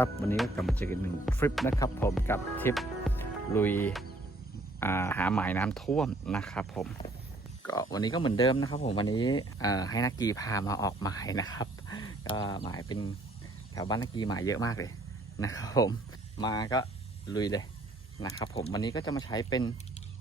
ครับวันนี้ก็กลับมาเจอกันหนึ่งทริปนะครับ ผมกับทริปลุยาหาหมายน้ำท่วมนะครับผมก็วันนี้ก็เหมือนเดิมนะครับ ผมวันนี้ให้นักกีพามาออกหมายนะครับ ก็หมายเป็นแถวบ้านนักกีหมายเยอะมากเลยนะครับผมมาก็ลุยเลยนะครับ ผมวันนี้ก็จะมาใช้เป็น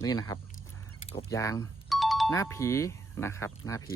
นี่นะครับ กบยางหน้าผีนะครับ หน้าผี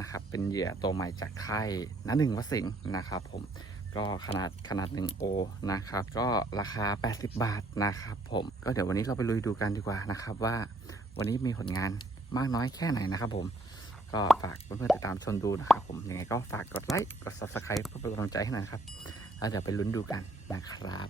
นะครับ เป็นเหยื่อตัวใหม่จากค่ายน้าหนึ่งวสิงห์นะครับ ผม ก็ขนาดขนาด1โอนะครับ ก็ราคา 80 บาทนะครับผมก็เดี๋ยววันนี้เราไปลุยดูกันดีกว่านะครับ ว่าวันนี้มีผลงานมากน้อยแค่ไหนนะครับผมก็ฝากเพื่อนๆติดตามชมดูนะครับผมยังไงก็ฝากกดไลค์กด subscribe เพื่อเป็นกำลังใจให้หน่อยนะครับแล้วเดี๋ยวไปลุ้นดูกันนะครับ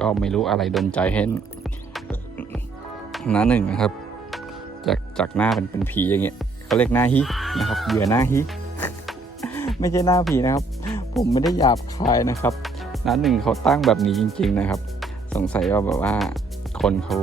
ก็ไม่รู้อะไรดนใจให้น้าหนึ่งนะครับ จากจากหน้าเป็นเป็นผีอย่างเงี้ยเขาเรียกหน้าฮินะครับเหยื่อหน้าฮิไม่ใช่หน้าผีนะครับ ผมไม่ได้หยาบคายนะครับน้าหนึ่งเขาตั้งแบบนี้จริง ๆ นะครับ สงสัยว่าแบบว่า คนเขา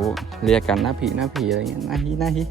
เรียกกันหน้าผีหน้าผีอะไรเงี้ยหน้าฮีหน้าฮี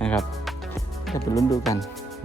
นะครับจะไปรุ่นดูกัน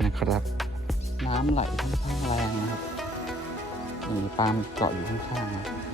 นะครับ น้ำไหลค่อนข้างแรงนะครับมีปามเกาะอยู่ข้างๆ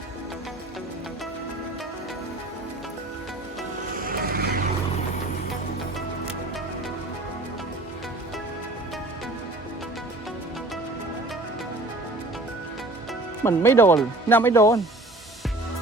มันไม่โดนน่าไม่โดน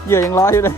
เหยื่อยังลอยอยู่เลย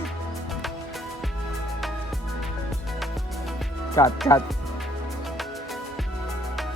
กัดกัด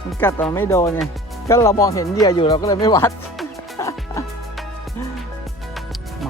มันกัดแต่มันไม่โดนไงก็เรามองเห็นเหยื่ออยู่เราก็เลยไม่วัด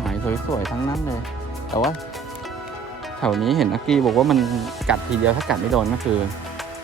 หมายสวยๆทั้งนั้นเลย แต่ว่าแถวนี้เห็นนักกีบอกว่ามันกัดทีเดียวถ้ากัดไม่โดนก็คือ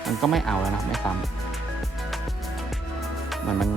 มันก็ไม่เอาแล้วนะไม่ซ้ำเหมือนมัน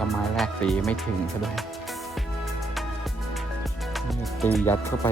ละไม้แรกตีไม่ถึงซะด้วยตียัดเข้าไป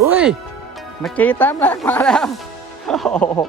อุ้ยนักกีแต้มแรกมาแล้วโอ้โห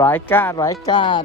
ร้ายกาดร้ายกาด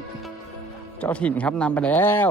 เจ้าถิ่นครับนำไปแล้ว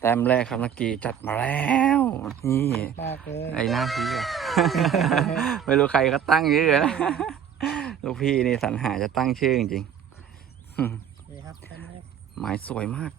แต้มแรกครับนักกีจัดมาแล้ว นี่มากเลยไอ้หน้าพี่อะไม่รู้ใครก็ตั้งชื่อนะลูกพี่นี่สรรหาจะตั้งชื่อจริงๆนี่ครับแค่นี้หมายสวยมาก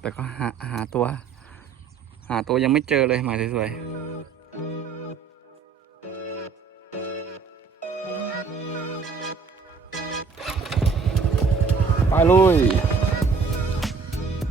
แต่ก็หาหาตัว หาตัวยังไม่เจอเลยหมาสวยๆไปลุย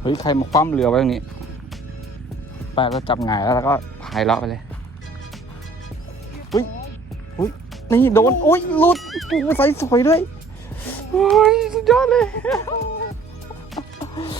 เฮ้ยใครมาคว่ำเรือไว้ตรงนี้ไปเราจับหงายแล้วแล้วก็พายเลาะไปเลยอุ้ยอุ้ยนี่โดนอุ้ยหลุดโอ้ใส่สวยด้วยโอ้ยสุดยอดเลย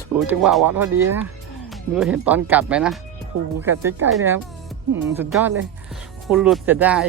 โอ้จังหวะวัดพอดีนะเมื่อเห็นตอนกัดไหมนะโอ้โหกัดใกล้ๆเนี่ยครับสุดยอดเลย คุณหลุดเสียดาย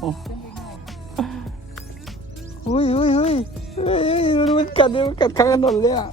โอ้อุ้ยอุ้ยอุ้ยเฮ้ยดูมันกัดเนี่ยมันกัดข้างถนนเลยอะ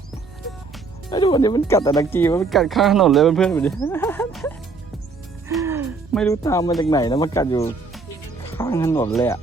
ไอ้ดูวันนี้มันกัดแต่ตะกี้มันกัดข้างถนนเลยเพื่อนๆดูดิไม่รู้ตามมาจากไหนนะมันกัดอยู่ข้างถนนเลยอะ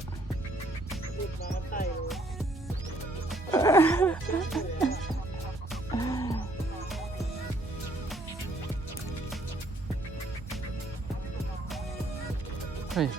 ฮ้ย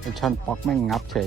ไอช่อนป๊อกแม่งงับเฉย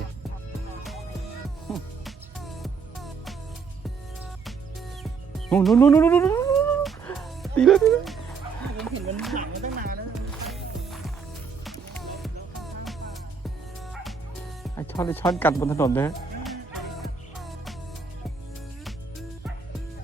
นู่นนู่นนู่นนู่นนู่นตีเลยตีเลยผมเห็นมันหางมาตั้งนานแล้วไอช่อนไอช่อนกัดบนถนนเลย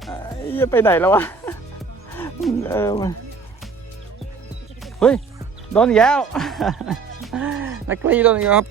ไอ้เหี้ยไปไหนแล้ววะ เออมันเฮ้ยโดนอีกแล้ว นักกรีโดนอีกแล้วครับ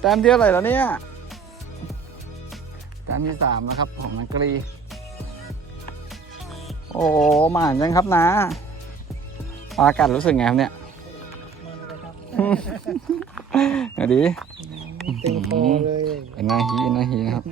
แต้มที่เท่าไหร่แล้วเนี่ย แต้มที่สามนะครับของนักกรีโอ้โหมาหันยังครับนะปลากัดรู้สึกไงครับเนี่ยมันเลยครับเดี๋ยวดีตึงคอเลยเป็นหน้าฮีหน้าฮีนะครับ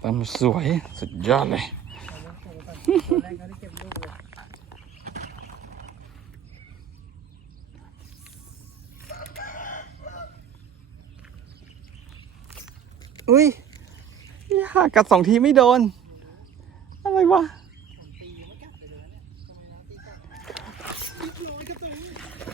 แต้มสวย สุดยอดเลยตัวแรกเขาได้เก็บลูกเลย อุ้ยยากัดสองทีไม่โดน อะไรวะ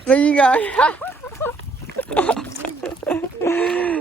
นี่ไง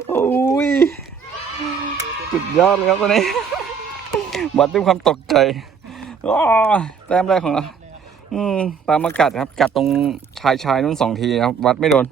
โอ้ย สุดยอดเลยครับตัวนี้ วัดด้วยความตกใจอ้อแต้มแรกของเรา อืมมากัดครับ กัดตรงชายชายนู่นสองทีครับ วัดไม่โดน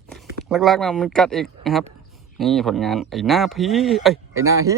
ลักๆนะมันกัดอีกนะครับ นี่ผลงานไอ้หน้าพีเอ้ยไอ้หน้าฮี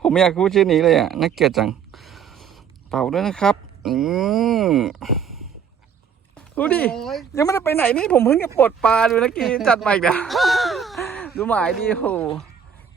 ผมไม่อยากพูดชื่อนี้เลยอะน่าเกลียดจัง เป่าด้วยนะครับ อืมดูดิโอ้ยยังไม่ได้ไปไหนนี่ผมเพิ่งจะปลดปลาดูนะกี้จัดมาอีกแล้วดูหมายดีโห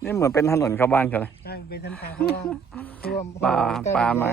นี่เหมือนเป็นถนนเข้าบ้านเขาเลยใช่เป็นทันทางเพราะว่าท่วมปลาปลามา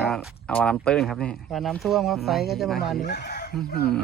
เอาน้ำตื้นครับนี่ปลาน้ำท่วมครับไซส์ก็จะประมาณนี้อื้อหือ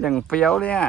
อย่างเปรี้ยวเนี่ย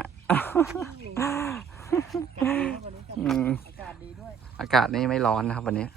อืมอากาศดีด้วย อากาศนี่ไม่ร้อนนะครับ วันนี้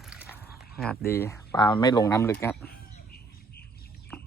อากาศดี ปลาไม่ลงน้ำลึกครับ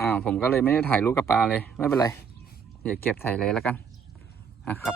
อ้าวผมก็เลยไม่ได้ถ่ายรูปกับปลาเลย ไม่เป็นไรเดี๋ยวเก็บใส่เลยแล้วกันนะครับ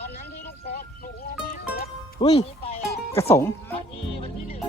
วันนั้นที่ลูกโพสลูกว่าแม่โพสอุ้ยที่ไปอะกระสงวันที่วันที่หนึ่ง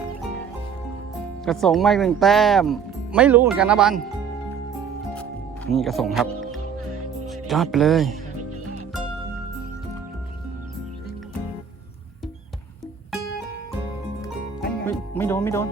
กระสงไม่หนึ่งแต้ม ไม่รู้เหมือนกันนะบันนี่กระสงครับ ยอดไปเลย โดนไม่โดน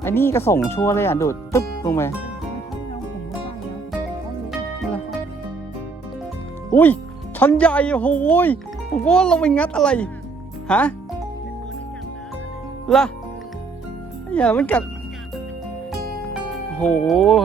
ไอ้นี่กระสงชัวร์เลยอะดูดตึ๊บลงไปอุ้ยชันใหญ่โอ้โหยผมว่าเราไปงัดอะไรฮะล่ะอย่ามันกัดโห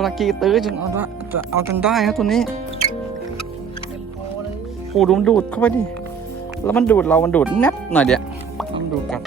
ลักกี้ตื้อจนเอาจะเอาจนได้ครับตัวนี้โอ้โหดูมันดูดเข้าไปดิแล้วมันดูดเรา มันดูดแนบหน่อยเดียวมันดูดกัด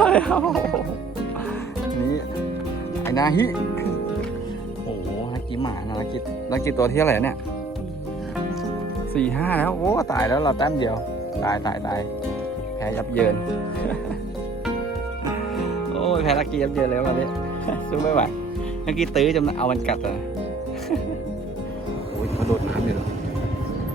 สุดยอดเลยครับนี่ไอ้นาฮิ โอ้โหลักกี้หมานะลักกี้ลักกี้ตัวที่เท่าไหร่เนี่ยสี่ห้าแล้ว โอ้ตายแล้วเราแต้มเดียว ตายตายตายแพ้ยับเยิน โอ้ยแพ้ลักกี้ยับเยินแล้ววันนี้สู้ไม่ไหวลักกี้ตื้อจนเอามันกัดอะโอ้ยเขาโดดน้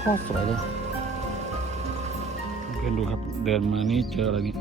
โคตรสวยเลยเพื่อนดูครับ เดินมานี่เจออะไรนี่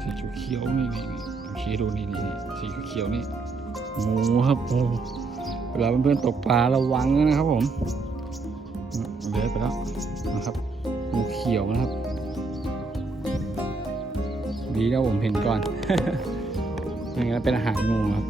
สีเขียวนี่นี่นี่ผมชี้ดูนี่นี่นี่สีเขียวนี่งูครับโอ้เวลาเพื่อนๆตกปลาระวังนะครับผมเลื้อยไปแล้วนะครับงูเขียวนะครับดีนะผมเห็นก่อนไม่างั้นเป็นอาหารงูครับ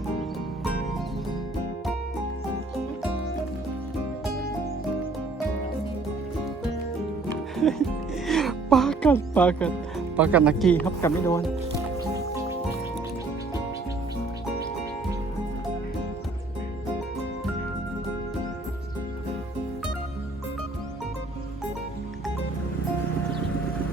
ปากัดปากัดปากัดนักกีครับกัดไม่โดน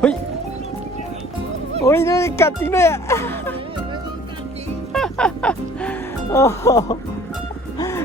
เฮ้ยโอ้ยนี่กัดจริงด้วยอะโอ้โห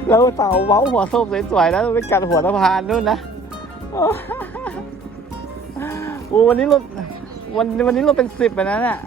แล้วเต่าเว้าหัวส้มสวยๆแล้วไปกัดหัวสะพานนู่นนะโอ้วันนี้รถวันวันนี้รถเป็นสิบไปนั้นอะ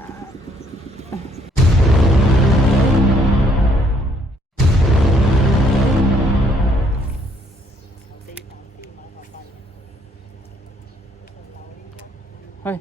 เฮ้ย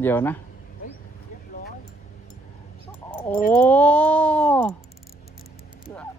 เดี๋ยวนะ โอ้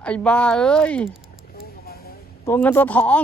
ไอ้บ้าเอ้ย ตัวเงินตัวทอง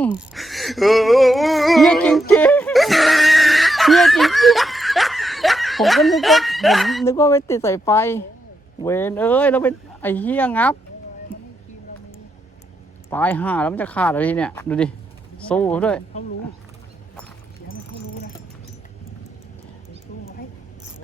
เฮียจริงจริงๆเฮียจริงจริงๆผมก็นึกว่าผมนึกว่าไปติดสายไฟ เวนเอ้ยแล้วเป็นไอ้เฮียงับตายห่าแล้วมันจะขาดอะไรทีเนี่ย ดูดิ สู้ด้วยเขารู้เดี๋ยวมันเขารู้นะไปสู้ไว้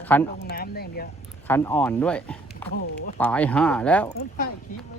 คันลงน้ำได้อย่างเดียวคันอ่อนด้วย โอ้โหตายห่าแล้วต้องถ่ายคลิปไว้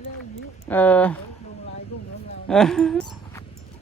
ได้อย่างนี้ เออ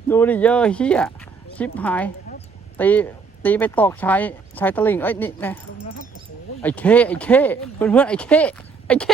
ดูดิเยอะเฮียชิบหาย ตีตีไปตอกชายชายตะลิงเอ้ยนี่นะลงนะครับโอ้โหไอ้เคไอ้เคเพื่อนเพื่อนไอ้เคไอ้เค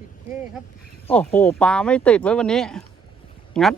ติดเท่ครับโอ้โหปลาไม่ติดไว้วันนี้ งัด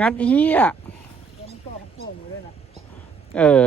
งัดเฮียแล้วมันก็เออยู่ด้วยนะเออ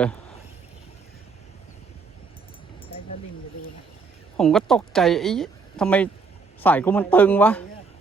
ใช้สลิงจะดูนะผมก็ตกใจไอ้ทำไม สายกูมันตึงวะ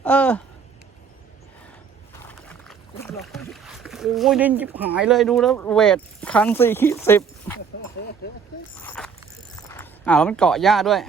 เออ โอ้ยดิ้นจิบหายเลยดูแล้ว เวทครั้งสี่ขีดสิบอ้าวแล้วมันเกาะหญ้าด้วย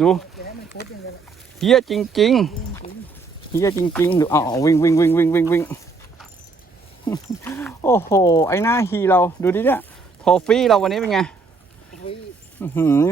ดูแกให้ย่างเงี้ยแหละเฮี้ยจริงจริงดูเอาเอวิ่งวิ่งวิ่งวิ่งวิ่งวิ่งโอ้โห ไอ้หน้าฮีเราดูดิเนี่ยโทฟี่เราวันนี้เป็นไง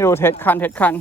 ดูเทสคันเทสคัน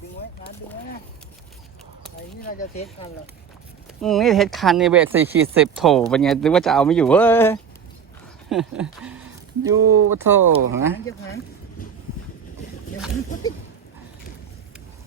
ดึงไว้ร้านดึงไว้นะไอ้ นี่เราจะเทสกันเหรออืมนี่เทสคันนี่เบสสี่ขีดสิบโถเป็นไงนึกว่าจะเอาไม่อยู่เว้ยอยู่โถนะเจ็บหางเจ็บหาง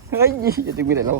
เฮ้ยอย่าดึงไปไหนเรา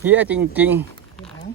เฮียจริงเจ็บหาง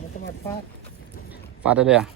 แล้วก็มาฟาดๆฟาดได้เลยอะ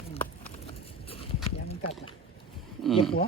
ยามันกัดนะอืเจ็มบหัว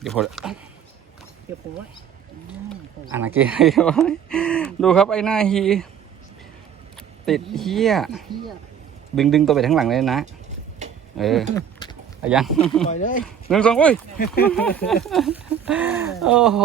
เดี๋ยวผมเจ็บหัวอืมโอ้โห อ่านาเกให้ไว้ดูครับไอ้หน้าฮี ติดเฮียเหี้ยดึงดึงตัวไปทั้างหลังเลยนะ เออเอายังปล่อยเลยหนึ่งสองอุ้ย โอ้โห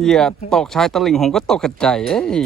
เหยื่อตกชายตะลิ่งผมก็ตกกระจายเอ้ย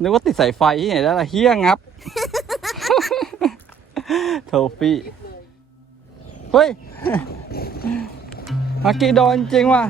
นึกว่าติดสายไฟที่ไหนได้ละเฮี้ยงับโทฟี่ เฮ้ยอากิโดนจริงว่ะ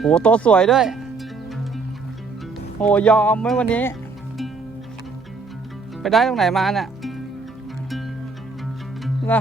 โหตัวสวยด้วย โหยอมไหมวันนี้ ไปได้ตรงไหนมาเนี่ยนะ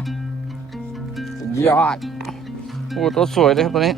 ยอด โอ้ตัวสวยเลยครับตัวนี้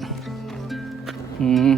อืม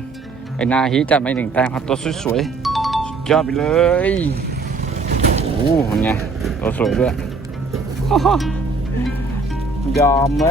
ไอนาฮีจัดมาหนึ่งแต้มครับตัวสวยๆสุดยอดไปเลย โอ้โหไงตัวสวยด้วย ยอมไหม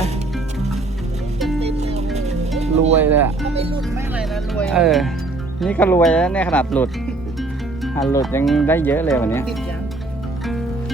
รวยเลยอะถ้าไม่หลุดไม่อะไรนะรวยเออ นี่ก็รวยแล้วเนี่ยขนาดหลุดหันหลุดยังได้เยอะเลยวันนี้ติดยัง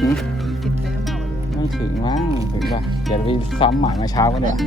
หืมติดแต้มมากเลยไม่ถึงมั้งถึงป่ะเดี๋ยวไปซ้ำหมายมาเช้ากันเดี๋ยว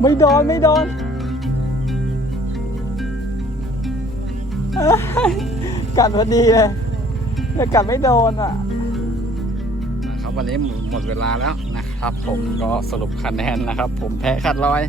ไม่โดนไม่โดนเอ้ยกัดพอดีเลย แต่กัดไม่โดนอะนะครับวันนี้หมดเวลาแล้วนะครับ ผมก็สรุปคะแนนนะครับ ผมแพ้ขาดร้อย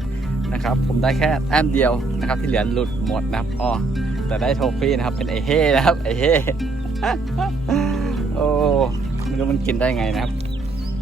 นะครับ ผมได้แค่แต้มเดียวนะครับ ที่เหลือหลุดหมดนะครับอ๋อแต่ได้โทฟี่นะครับ เป็นไอเฮ่นะครับไอเฮ่โอ้ไม่รู้มันกินได้ไงนะครับ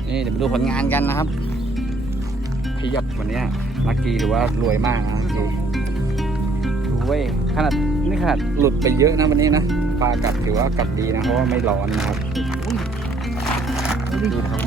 นี่เดี๋ยวมาดูผลงานกันนะครับพียบวันนี้ยลักกี้ถือว่ารวยมากนะลักกี้ดูเว้ยขนาดนี่ขนาดหลุดไปเยอะนะวันนี้นะ ปลากลับถือว่ากลับดีนะเพราะว่าไม่ร้อนนะครับดูดิดูครับ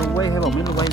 รวยให้ผมไม่รวย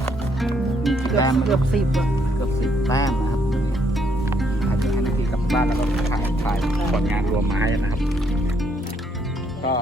มีกี่เกือแต้บมเกือบสิบอะเกือบสิบแต้มนะครับวันนี้อาจจะให้นักกีกลับบ้านแล้วก็ถ่ายถ่ายผลงานรวมมาให้นะครับ ก็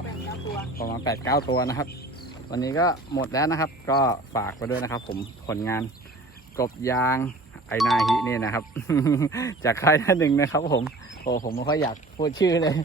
ประมาณแปดเก้าตัวนะครับ วันนี้ก็หมดแล้วนะครับ ก็ฝากไปด้วยนะครับ ผมผลงานกบยางไอนาฮินี่นะครับ จากค่ายท่านหนึ่งนะครับผม โอ้ผมไม่ค่อยอยากพูดชื่อเลย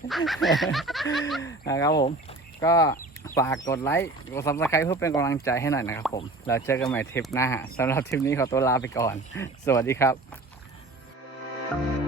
นะครับผม ก็ฝากกดไลค์กดซับสไครต์เพื่อเป็นกำลังใจให้หน่อยนะครับผม เราเจอกันใหม่ทริปหน้าสำหรับทริปนี้ขอตัวลาไปก่อน สวัสดีครับ